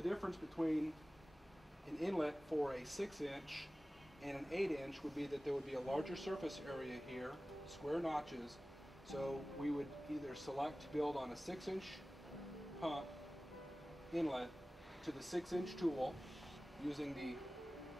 the difference between an inlet for a 6 inch and an 8 inch would be that there would be a larger surface area here, square notches. So we would either select to build on a 6 inch pump inlet to the 6 inch tool using the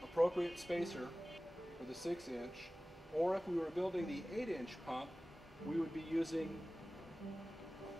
appropriate spacer for the 6 inch, or if we were building the 8 inch pump, we would be using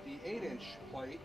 the 8 inch plate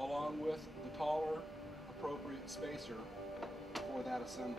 along with the taller appropriate spacer for that assembly.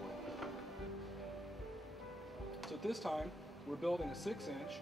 So at this time, we're building a 6 inch.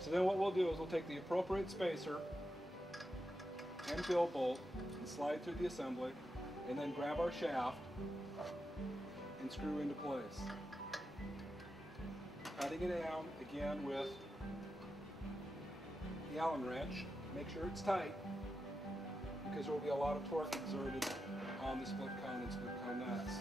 So then what we'll do is we'll take the appropriate spacer and fill bolt and slide through the assembly and then grab our shaft and screw into place. Cutting it down again with the Allen wrench. Make sure it's tight because there will be a lot of torque exerted on the split cone and split cone nuts.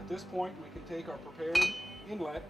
At this point we can take our prepared inlet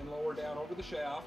and lower down over the shaft.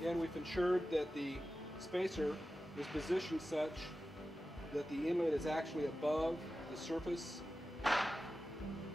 Again, we've ensured that the spacer is positioned such that the inlet is actually above the surface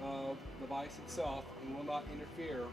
of the vise itself and will not interfere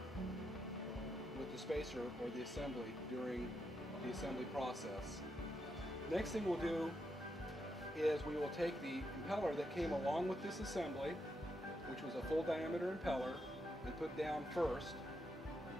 with the spacer or the assembly during the assembly process. Next thing we'll do is we will take the impeller that came along with this assembly, which was a full diameter impeller, and put down first.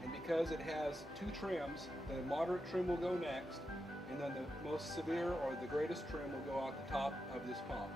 And because it has two trims, the moderate trim will go next, and then the most severe or the greatest trim will go out the top of this pump.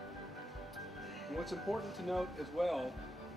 And what's important to note as well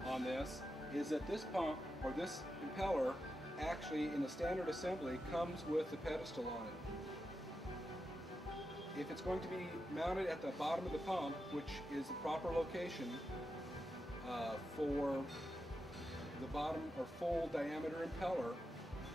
on this is that this pump or this impeller actually in the standard assembly comes with the pedestal on it. If it's going to be mounted at the bottom of the pump, which is the proper location uh, for the bottom or full diameter impeller,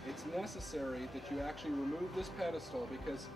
it's necessary that you actually remove this pedestal because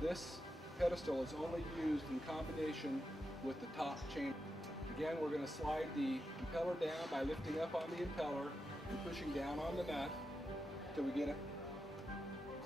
this pedestal is only used in combination with the top chamber. Again, we're going to slide the impeller down by lifting up on the impeller and pushing down on the nut till we get it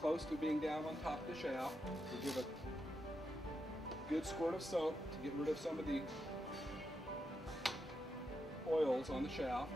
close to being down on top of the shaft. We give a good squirt of soap to get rid of some of the oils on the shaft.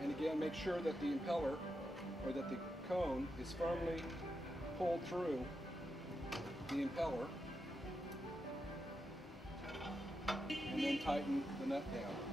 And again, make sure that the impeller or that the cone is firmly pulled through the impeller and then tighten the nut down.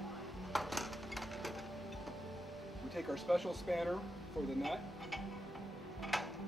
Take our special spanner for the nut,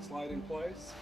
slide in place,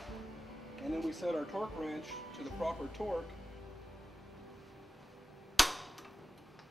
and then we set our torque wrench to the proper torque.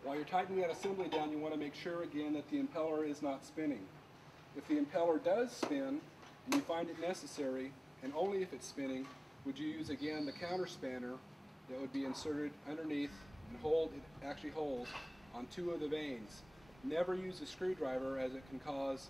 While you're tightening that assembly down, you want to make sure again that the impeller is not spinning. If the impeller does spin, and you find it necessary, and only if it's spinning, would you use again the counter spanner that would be inserted underneath and hold, it actually holds on two of the vanes. Never use a screwdriver as it can cause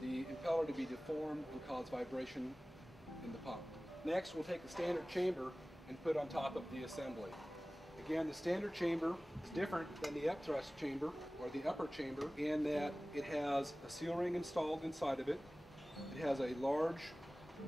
the impeller to be deformed and cause vibration in the pump. Next, we'll take the standard chamber and put on top of the assembly. Again, the standard chamber is different than the upthrust chamber or the upper chamber in that it has a seal ring installed inside of it. It has a large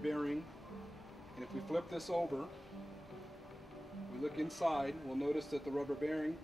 bearing, and if we flip this over, we look inside, we'll notice that the rubber bearing,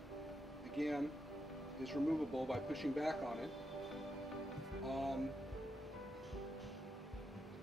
again, is removable by pushing back on it. Um,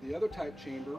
the other type chamber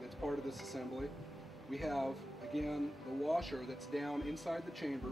that's part of this assembly, we have again the washer that's down inside the chamber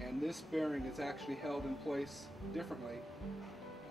and this bearing is actually held in place differently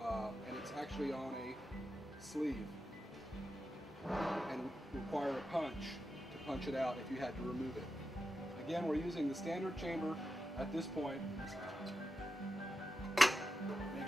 uh, and it's actually on a sleeve and require a punch to punch it out if you had to remove it. Again, we're using the standard chamber at this point.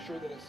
Sure that it's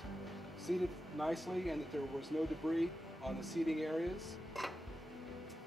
seated nicely and that there was no debris on the seating areas.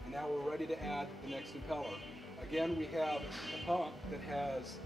And now we're ready to add the next impeller. Again, we have a pump that has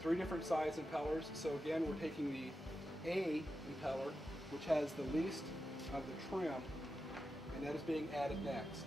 three different size impellers. So again, we're taking the A impeller, which has the least of the trim, and that is being added next.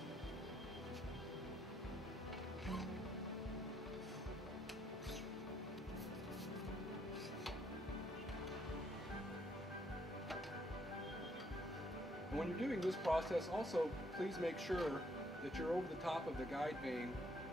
Doing this process, also please make sure that you're over the top of the guide vane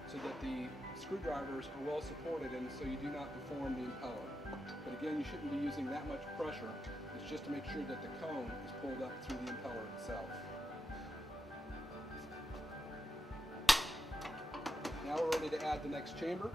so that the screwdrivers are well supported and so you do not deform the impeller. But again, you shouldn't be using that much pressure. It's just to make sure that the cone is pulled up through the impeller itself. Now we're ready to add the next chamber.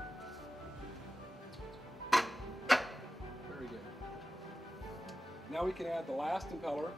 Very good. Now we can add the last impeller,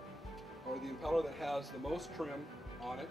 or the impeller that has the most trim on it.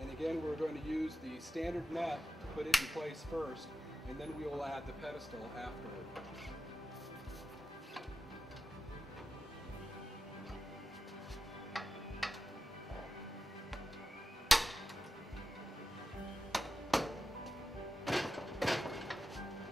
And again, we're going to use the standard nut to put it in place first, and then we will add the pedestal afterward.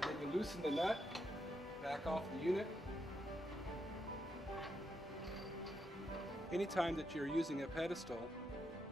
Then you loosen the nut, back off the unit. Anytime that you're using a pedestal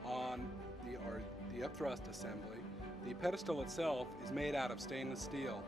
on the or the upthrust assembly, the pedestal itself is made out of stainless steel.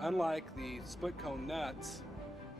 Unlike the split cone nuts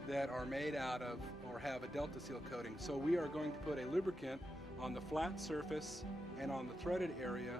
that are made out of or have a delta seal coating. So we are going to put a lubricant on the flat surface and on the threaded area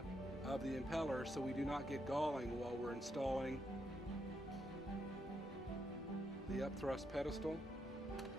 of the impeller so we do not get galling while we're installing the upthrust pedestal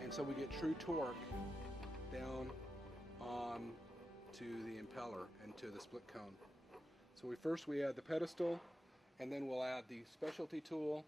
and so we get true torque down on to the impeller and to the split cone. So we first we add the pedestal and then we'll add the specialty tool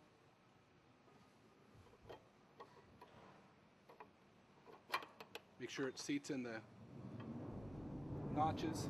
make sure it seats in the notches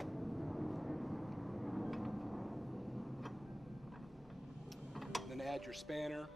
then add your spanner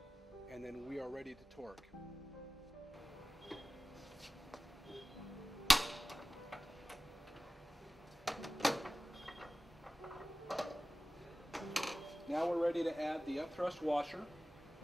and then we are ready to torque. Now we're ready to add the upthrust washer.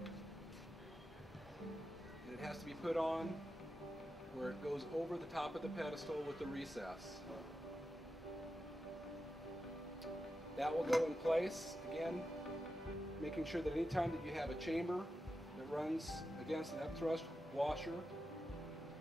And it has to be put on where it goes over the top of the pedestal with the recess. That will go in place, again, making sure that anytime that you have a chamber that runs against an upthrust washer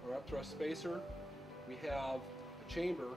or upthrust spacer, we have a chamber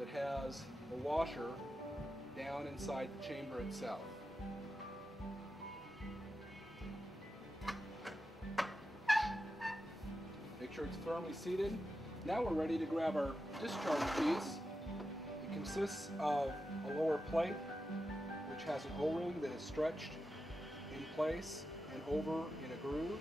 that has a washer down inside the chamber itself. It's firmly seated. Now we're ready to grab our discharge piece. It consists of a lower plate, which has an O-ring that is stretched in place and over in a groove.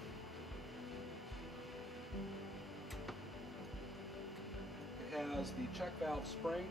It has the check valve spring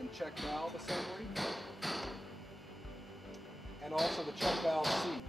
and check valve assembly, and also the check valve seat.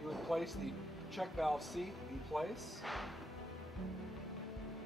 You would place the check valve seat in place.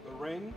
The ring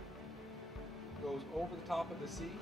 goes over the top of the seat,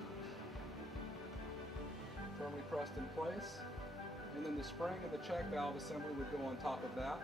firmly pressed in place. And then the spring of the check valve assembly would go on top of that.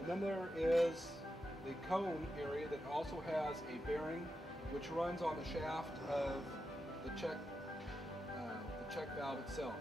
And then there is the cone area that also has a bearing which runs on the shaft of the check, uh, the check valve itself.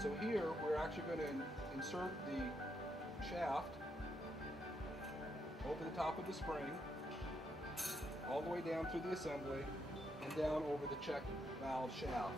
So here we're actually going to in insert the shaft over the top of the spring, all the way down through the assembly, and down over the check valve shaft.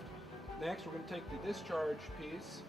Next, we're going to take the discharge piece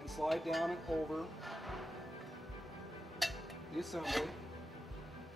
and slide down and over the assembly,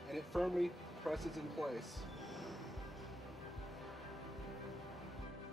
and it firmly presses in place.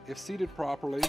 If seated properly,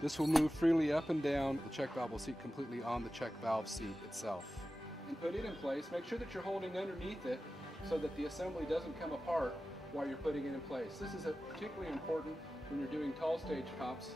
this will move freely up and down. The check valve will seat completely on the check valve seat itself and put it in place. Make sure that you're holding underneath it so that the assembly doesn't come apart while you're putting it in place. This is particularly important when you're doing tall stage pumps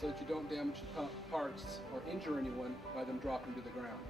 so that you don't damage the parts or injure anyone by them dropping to the ground.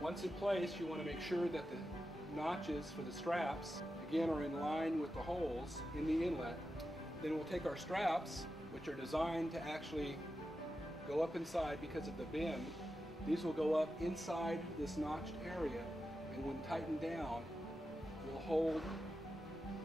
Once in place, you want to make sure that the notches for the straps, again, are in line with the holes in the inlet. Then we'll take our straps, which are designed to actually go up inside because of the bend these will go up inside this notched area and when tightened down will hold,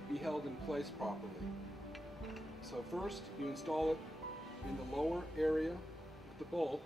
be held in place properly. So first you install it in the lower area with the bolt.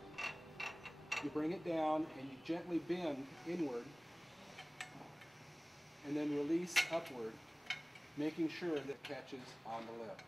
You bring it down and you gently bend inward and then release upward making sure that catches on the lip.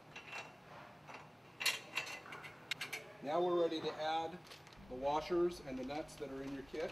Now we're ready to add the washers and the nuts that are in your kit.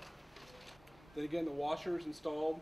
Then again, the washer is installed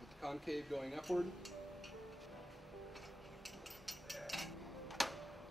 with the concave going upward.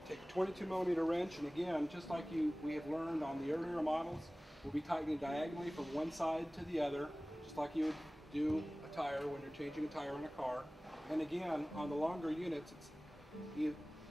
Take a 22 millimeter wrench, and again, just like you we have learned on the earlier models, we'll be tightening diagonally from one side to the other, just like you would do a tire when you're changing a tire in a car. And again, on the longer units, it's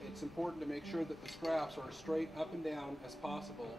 it's important to make sure that the straps are as straight up and down as possible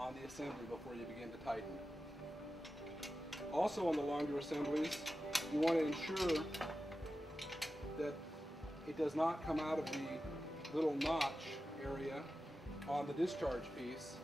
on the assembly before you begin to tighten. Also on the longer assemblies, you want to ensure that it does not come out of the little notch area on the discharge piece.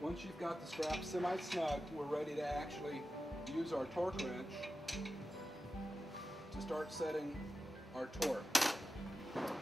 Once you've got the strap semi-snug, we're ready to actually use our torque wrench to start setting our torque.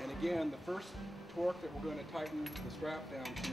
And again, the first torque that we're going to tighten the strap down to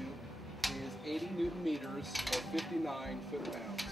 is 80 newton meters or 59 foot-pounds.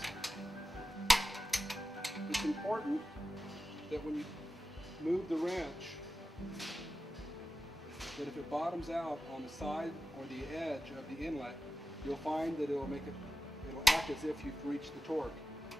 It's important that when you move the wrench, that if it bottoms out on the side or the edge of the inlet, you'll find that it'll make it, it'll act as if you've reached the torque.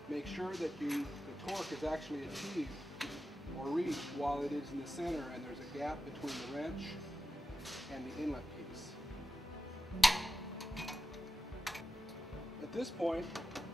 Make sure that you, the torque is actually achieved or reached while it is in the center and there's a gap between the wrench and the inlet piece. At this point,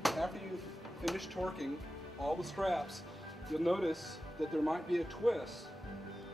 after you've finished torquing all the straps, you'll notice that there might be a twist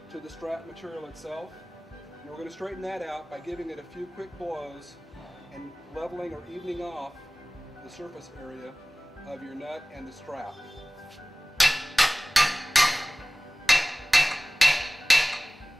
to the strap material itself. And we're going to straighten that out by giving it a few quick blows and leveling or evening off the surface area of your nut and the strap.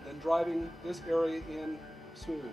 Then driving this area in smooth.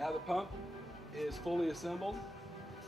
Now the pump is fully assembled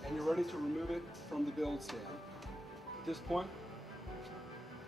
and you're ready to remove it from the build stand. At this point,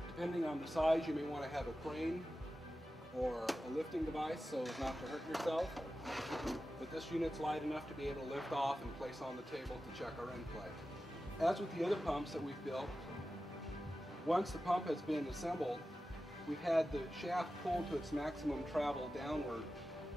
depending on the size, you may want to have a crane or a lifting device so as not to hurt yourself. But this unit's light enough to be able to lift off and place on the table to check our end play. As with the other pumps that we've built, once the pump has been assembled, we've had the shaft pulled to its maximum travel downward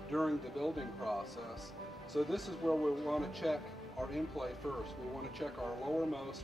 during the building process. So this is where we want to check our end-play first. We want to check our lowermost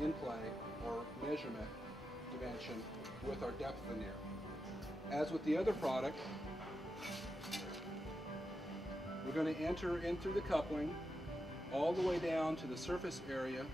end-play or measurement dimension with our depth vernier. As with the other product, we're going to enter in through the coupling all the way down to the surface area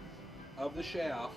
of the shaft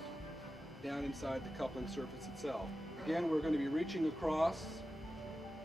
down inside the coupling surface itself. Again, we're going to be reaching across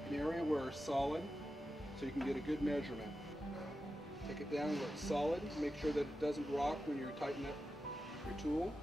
an area where it's solid so you can get a good measurement. Take it down where it's solid, make sure that it doesn't rock when you're tightening up your tool.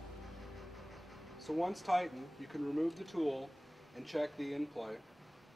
So once tightened, you can remove the tool and check the end-play.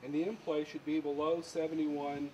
And the end-play should be below 71.5,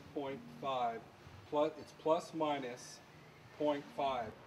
plus, it's plus minus 0.5.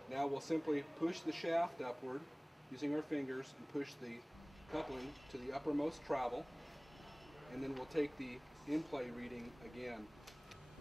Now we'll simply push the shaft upward using our fingers and push the coupling to the uppermost travel and then we'll take the end-play reading again.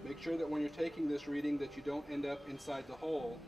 Make sure that when you're taking this reading that you don't end up inside the hole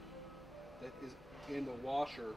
that is in the washer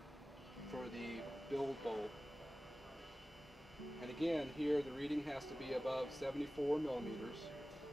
for the build bolt. And again, here the reading has to be above 74 millimeters.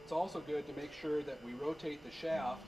It's also good to make sure that we rotate the shaft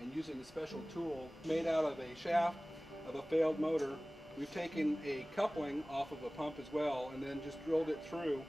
and using a special tool made out of a shaft of a failed motor. We've taken a coupling off of a pump as well and then just drilled it through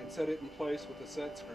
and set it in place with a set screw.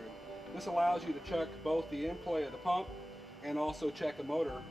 This allows you to check both the end-play of the pump and also check a motor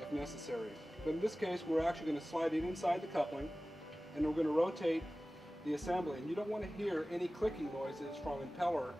if necessary. But in this case, we're actually going to slide it inside the coupling and we're going to rotate the assembly. And you don't want to hear any clicking noises from impeller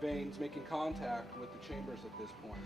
vanes making contact with the chambers at this point.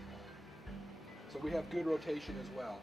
So we have good rotation as well.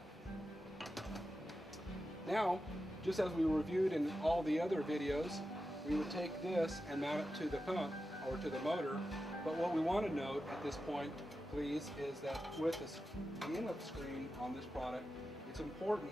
Now, just as we reviewed in all the other videos, we would take this and mount it to the pump or to the motor. But what we want to note at this point, please, is that with this, the inlet screen on this product, it's important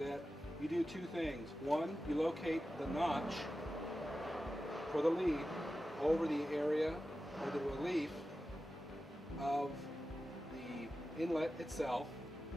that you do two things. One, you locate the notch for the lead over the area or the relief of the inlet itself.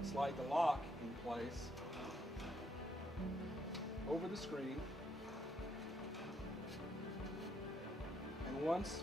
Slide the lock in place over the screen And once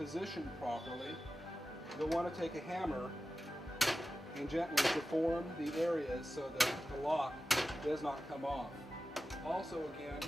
positioned properly, you'll want to take a hammer and gently deform the areas so that the lock does not come off. Also again,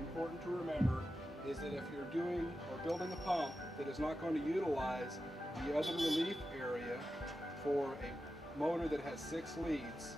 important to remember is that if you're doing or building a pump that is not going to utilize the other relief area for a motor that has six leads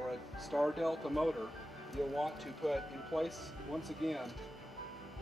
or a star delta motor, you'll want to put in place once again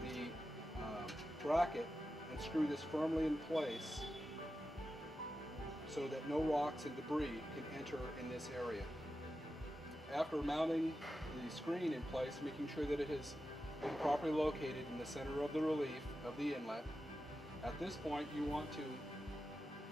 the uh, bracket and screw this firmly in place so that no rocks and debris can enter in this area. After mounting the screen in place, making sure that it has been properly located in the center of the relief of the inlet, at this point you want to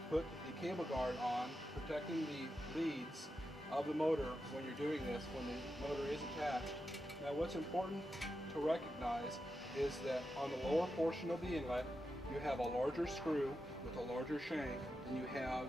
put the cable guard on, protecting the leads of the motor when you're doing this, when the motor is attached. Now what's important to recognize is that on the lower portion of the inlet, you have a larger screw with a larger shank than you have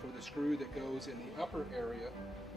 for the screw that goes in the upper area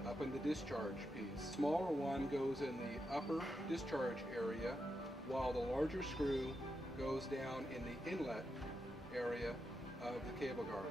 up in the discharge piece. Smaller one goes in the upper discharge area while the larger screw goes down in the inlet area of the cable guard.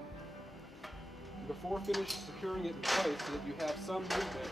Before finishing securing it in place so that you have some movement,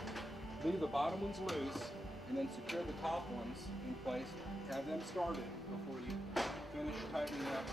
leave the bottom ones loose and then secure the top ones in place. Have them started before you finish tightening up.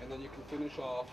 And then you can finish off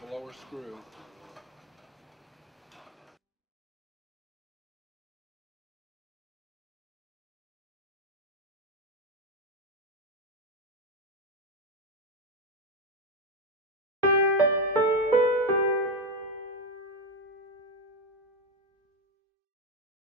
the lower screw